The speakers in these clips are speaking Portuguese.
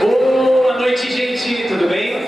Boa noite, gente, tudo bem?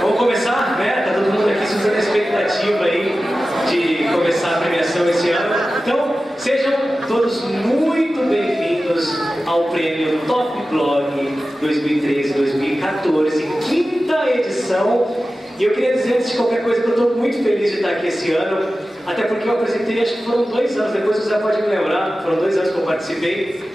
Vamos começar, né? Tá todo mundo aqui usando a expectativa aí de começar a premiação esse ano. Então, sejam todos muito bem-vindos ao prêmio Top Blog 2013-2014, quinta edição. E eu queria dizer antes de qualquer coisa que eu estou muito feliz de estar aqui esse ano, até porque eu apresentei, acho que foram dois anos, depois você pode me lembrar, foram dois anos que eu participei,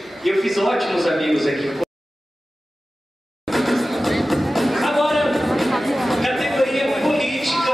e eu fiz ótimos amigos aqui. Agora, categoria política,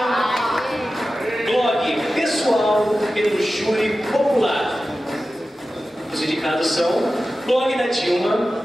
blog pessoal pelo júri popular. Os indicados são Blog da Dilma,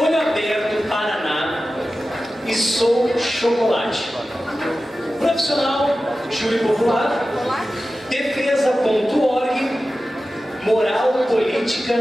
Olho Aberto Paraná e Sou Chocolate. Profissional, júri popular, moral política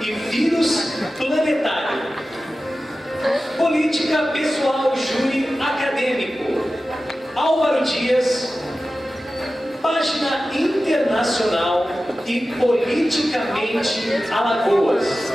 e vírus planetário. Política pessoal, júri acadêmico. Álvaro Dias, página internacional e politicamente Alagoas.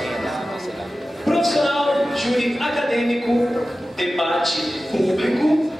Profissional, júri acadêmico, debate público,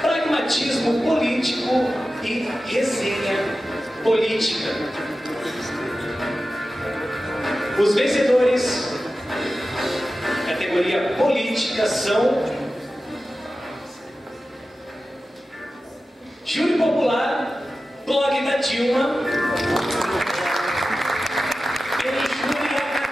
pragmatismo político e resenha política. Os vencedores, categoria política, são Júri Popular, blog da Dilma,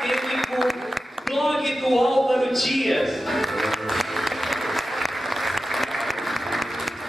Acadêmico, blog do Álvaro Dias.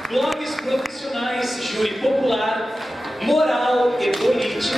Blogs profissionais, júri popular, moral e política.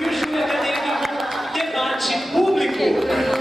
E o júri acadêmico, debate público.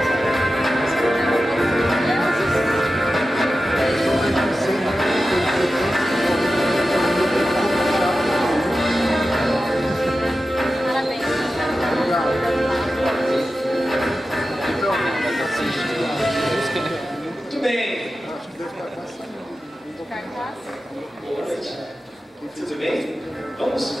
Vamos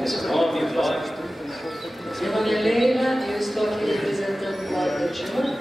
ver seu nome, blog. Meu nome é Leila, eu estou aqui representando o blog da Dilma.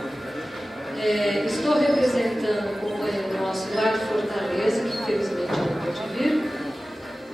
É, estou representando o companheiro nosso lá de Fortaleza, que infelizmente não pôde vir.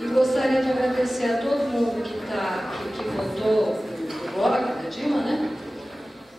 E gostaria de agradecer a todo mundo que, tá, que, que votou no blog da Dilma, né?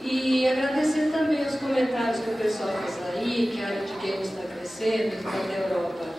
E agradecer também os comentários que o pessoal faz aí, que a área de games está crescendo, toda a Europa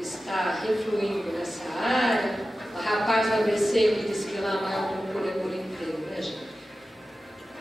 está refluindo nessa área. O rapaz do ABC que disse que lá a maior procura é por emprego, né, gente?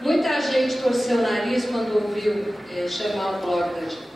Muita gente torceu o nariz quando ouviu eh, chamar o blog da Dilma.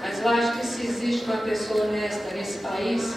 Mas eu acho que se existe uma pessoa honesta nesse país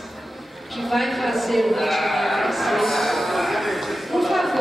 que vai fazer o ritmo crescer, por favor,